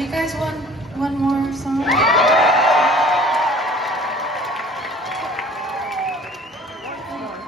you guys want one more song?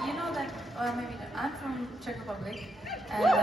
you know that, or maybe not. I'm from Czech Republic, and um,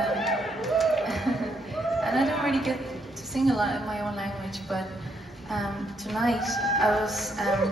and I don't really get to sing a lot in my own language, but um, tonight I was. Um,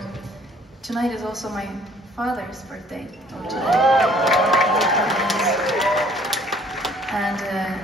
tonight is also my father's birthday. or today. And uh,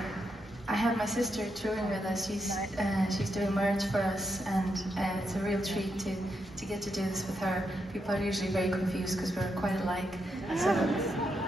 I have my sister touring with us. She's uh, she's doing merch for us, and uh, it's a real treat to to get to do this with her. People are usually very confused because we're quite alike. So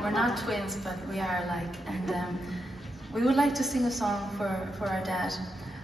we're not twins, but we are alike. And um, we would like to sing a song for for our dad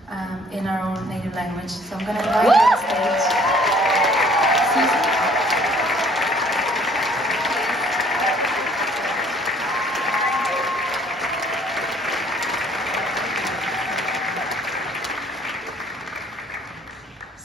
um, in our own native language. So I'm going to invite you on stage.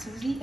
Susie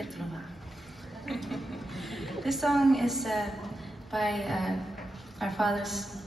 this song is uh, by uh, our father's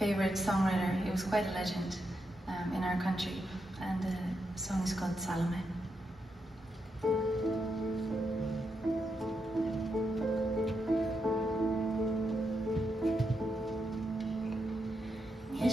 favorite songwriter. He was quite a legend um, in our country, and the song is called Salome. I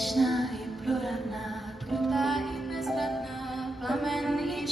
proradná, krutá i bezradná, plamen i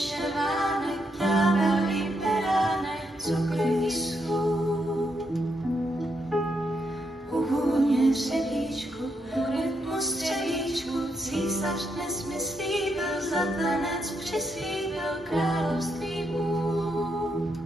vůně řevíčku, rytmu střevíčku, císař dnes mi slíbil, zatanec přislíbil království Bůh.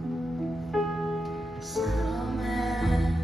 Salome,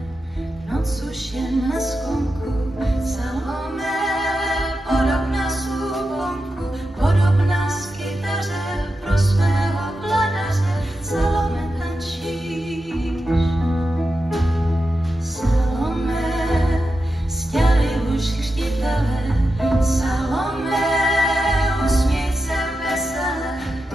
noc už je na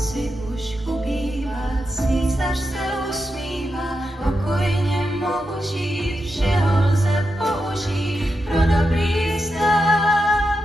Noci už ubývá, císař se usmívá, pokojně mohu žít, všeho lze použít pro dobrý stav.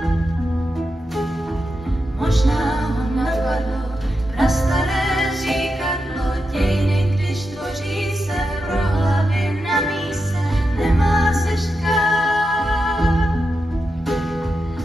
Možná ho napadlo prastaré říkadlo, dějiny, když tvoří se pro hlavy na míse, nemá se škát.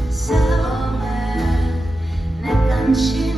Salome, netanči,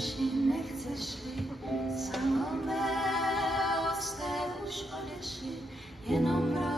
już innych zeszli, samą me ostawisz, olesz, jenom pro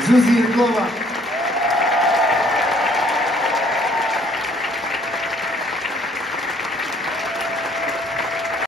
Зюзіркова